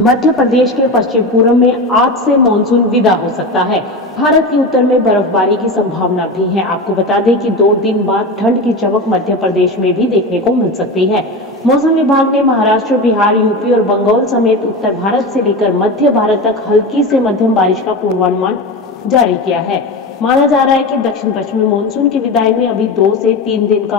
मध्य प्रदेश के पश्चिम पूर्व में आज से मानसून विदा हो सकता है। भारत के उत्तर में बर्फबारी की संभावना भी है। आपको बता दें कि दो दिन बाद ठंड की चमक मध्य प्रदेश में भी देखने को मिल सकती है। मौसम विभाग ने महाराष्ट्र, बिहार, यूपी और बंगाल समेत उत्तर भारत से लेकर मध्य भारत तक हल्की से मध्यम बारिश का पूर्वानुमान जारी किया है। माना जा रहा है कि दक्षिण पश्चिमी मानसून की विदाई में अभी दो से तीन दिन का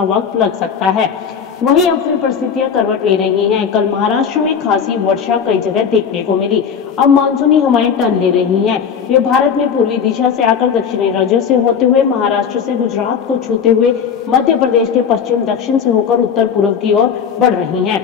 वक्त लग सकता है। वहीं अब फिर परिस्थितियाँ करवट ले रही हैं। कल महाराष्ट्र में खासी वर्षा कई जगह देखने को मिली। अब मानसूनी हवाएँ टन ले रही हैं। वे भारत में पूर्वी दिशा से आकर दक्षिणी राज्यों से होते हुए, महाराष्ट्र से गुजरात को छूते हुए मध्य प्रदेश के पश्चिम, दक्षिण से होकर उत्तर पूर्व की ओर बढ़ रही है।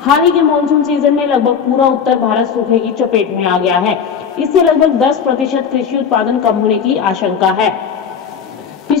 हाल ही के मानसून सीज़न में लगभग पूरा उत्तर भारत सूखे की चपेट में आ गया है। इससे लगभग 10 प्रतिशत कृषि उत्पादन कम होने की आशंका है।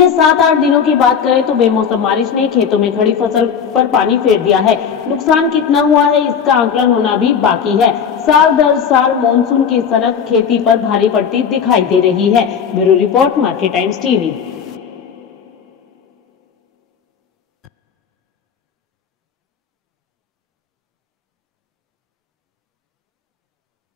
पिछले सात आठ दिनों की बात करें तो बेमौसम बारिश ने खेतों में खड़ी फ़सल पर पानी फेर दिया है। नुकसान कितना हुआ है इसका आंकलन होना भी बाकी है। साल दर साल मानसून की सनक खेती पर भारी पड़ती दिखाई दे रही है। Bureau report, Market Times TV.